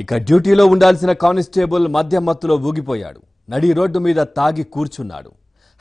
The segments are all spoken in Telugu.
ఇక డ్యూటీలో ఉండాల్సిన కానిస్టేబుల్ మద్యం మత్తులో ఊగిపోయాడు. నడి రోడ్డు మీద తాగి కూర్చున్నాడు.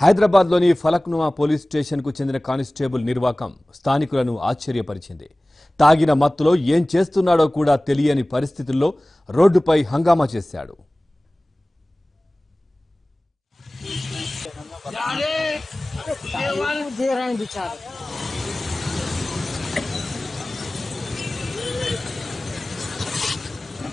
హైదరాబాద్లోని ఫలక్నుమా పోలీస్ స్టేషన్కు చెందిన కానిస్టేబుల్ నిర్వాకం స్థానికులను ఆశ్చర్యపరిచింది. తాగిన మత్తులో ఏం చేస్తున్నాడో కూడా తెలియని పరిస్థితుల్లో రోడ్డుపై హంగామా చేశాడు.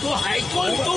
तो है कौन तू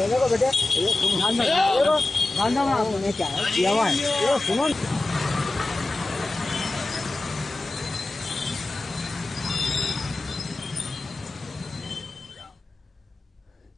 देखो बेटे ये तुम ध्यान में देखो ध्यान में आपने क्या है किया हुआ है ये सुनो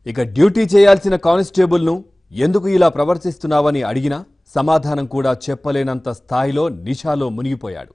ఇక డ్యూటీ చేయాల్సిన కానిస్టేబుల్ను ఎందుకు ఇలా ప్రవర్తిస్తున్నావని అడిగినా సమాధానం కూడా చెప్పలేనంత స్థాయిలో నిషాలో మునిగిపోయాడు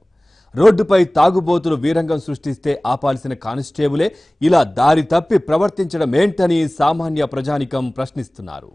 రోడ్డుపై తాగుబోతులు వీరంగం సృష్టిస్తే ఆపాల్సిన కానిస్టేబులే ఇలా దారి తప్పి ప్రవర్తించడం ఏంటని సామాన్య ప్రజానికం ప్రశ్నిస్తున్నారు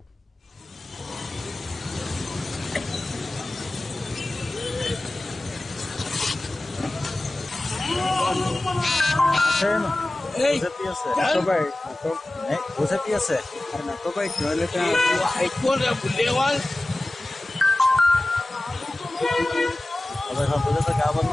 Raposa acaba no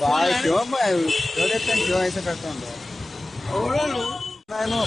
baixo, mas eu detendi essa cartão dela. Ouro não. Vai, não.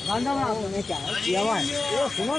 ये तुम ध्यान में देखो ध्यान में आपने क्या है किया हुआ है ये सुनो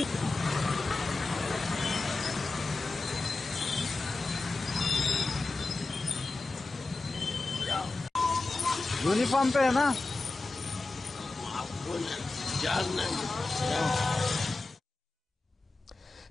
यूनिफॉर्म पे है ना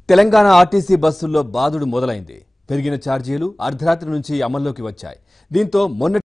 తెలంగాణ ఆర్టీసీ బస్సుల్లో బాదుడు మొదలైంది పెరిగిన ఛార్జీలు అర్ధరాత్రి నుంచి అమల్లోకి వచ్చాయి దీంతో మొన్న